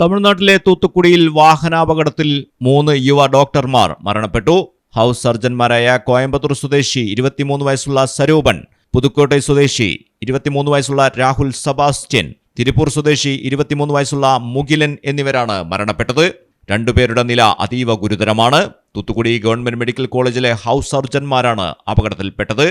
തമിഴ്നാട്ടിലെ തൂത്തുക്കുടിയിൽ വാഹനാപകടത്തിൽ മൂന്ന് യുവ ഡോക്ടർമാർ മരണപ്പെട്ടു. ഹൗസ് സർജൻമാരായ കോയമ്പത്തൂർ സ്വദേശി ഇരുപത്തിമൂന്ന് വയസ്സുള്ള സരൂപൻ പുതുക്കോട്ടെ സ്വദേശി ഇരുപത്തിമൂന്ന് വയസ്സുള്ള രാഹുൽ സബാസ്റ്റ്യൻ തിരുപ്പൂർ സ്വദേശി ഇരുപത്തിമൂന്ന് വയസ്സുള്ള മുകിലൻ എന്നിവരാണ് മരണപ്പെട്ടത്. രണ്ടുപേരുടെ നില അതീവ ഗുരുതരമാണ്. തൂത്തുക്കുടി ഗവൺമെന്റ് മെഡിക്കൽ കോളേജിലെ ഹൗസ് സർജൻമാരാണ് അപകടത്തിൽപ്പെട്ടത്.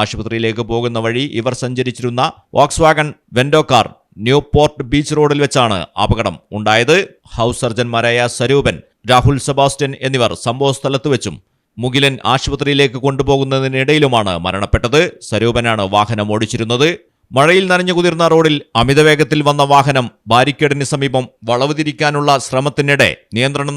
ആശുപത്രിയിലേക്ക് പോകുന്ന വഴി ഇവർ സഞ്ചരിച്ചിരുന്ന Volkswagen Vento car New Port Beach റോഡിൽ വെച്ചാണ് അപകടം ഉണ്ടായത്. ഹൗസ് സർജൻമാരായ സരൂപൻ രാഹുൽ സെബാസ്റ്റ്യൻ എന്നിവർ സംഭവസ്ഥലത്ത് വെച്ചും മുകിലൻ ആശുപത്രിയിലേക്ക് കൊണ്ടുപോകുന്നതിനിടയിലുമാണ് മരണപ്പെട്ടത്. സരൂപനാണ് വാഹനം ഓടിച്ചിരുന്നത്. മഴയിൽ നനഞ്ഞു കുതിർന്ന റോഡിൽ അമിതവേഗത്തിൽ വന്ന വാഹനം ബാരിക്കേഡിന് സമീപം വളവ് തിരിക്കാനുള്ള ശ്രമത്തിനിടെ നിയന്ത്രണം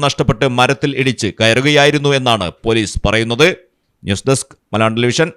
നഷ്ടപ്പെട്ട് മരത്തിൽ ഇടിച്ച് കയറുകയായിരുന്നു എന്നാണ് പോലീസ് പറയുന്നത്. News desk Malayalam television.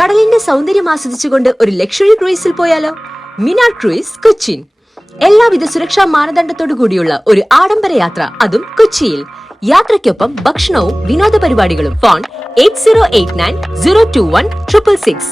കടലിന്റെ സൗന്ദര്യം ആസ്വദിച്ചുകൊണ്ട് ഒരു ലക്ഷറി ക്രൂയിസിൽ പോയാലോ? മിനാർ ക്രൂയിസ് കൊച്ചിൻ എല്ലാവിധ സുരക്ഷാ മാനദണ്ഡത്തോടു കൂടിയുള്ള ഒരു ആഡംബര യാത്ര അതും കൊച്ചിയിൽ. യാത്രയ്ക്കൊപ്പം ഭക്ഷണവും വിനോദ പരിപാടികളും phone eight zero eight nine zero two one triple six.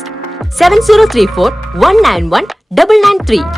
Seven zero three four one nine one double nine three.